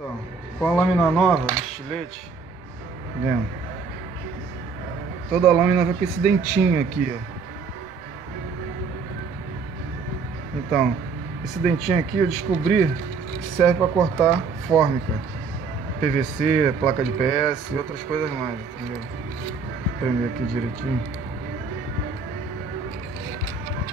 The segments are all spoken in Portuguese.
Então, com a lâmina nova, estilete, vendo? Toda a lâmina vai com esse dentinho aqui, ó. Então, esse dentinho aqui eu descobri que serve para cortar fórmica, PVC, placa de PS e outras coisas mais, entendeu? Vou prender aqui direitinho.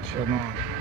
Deixa eu dar uma...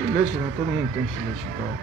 Estilete, né? Todo mundo tem estilete em casa.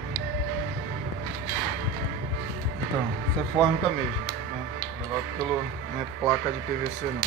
Então, isso é fórmica mesmo, né? Levado pelo, não é placa de PVC não.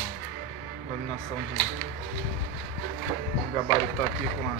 Laminação de... Vou gabaritar aqui com a...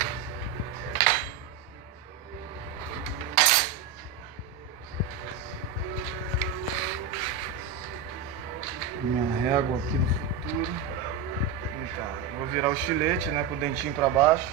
Minha régua aqui do futuro. Então, vou virar o estilete, né? Com o dentinho pra baixo.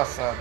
Passadas.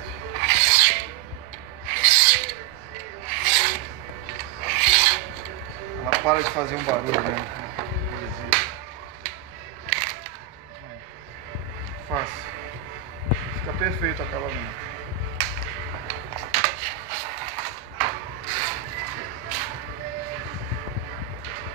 Ela para de fazer um barulho, né? Fácil. Fica perfeito o acabamento.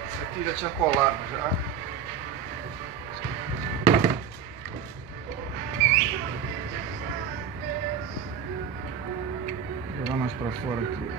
Esse aqui já tinha colado já. Vou mais pra fora aqui.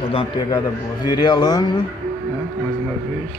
Pra dar uma pegada boa. Virei a lâmina, né? Mais uma vez.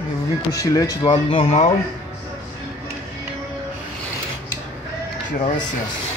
Eu vim com o estilete do lado normal. Tirar o excesso.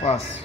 Fácil.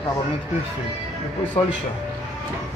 Acabamento perfeito. Depois só lixar.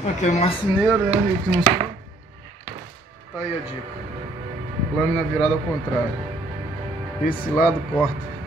Aqui é marceneiro, né? Não. Tá aí a dica. Lâmina virada ao contrário. Esse lado corta.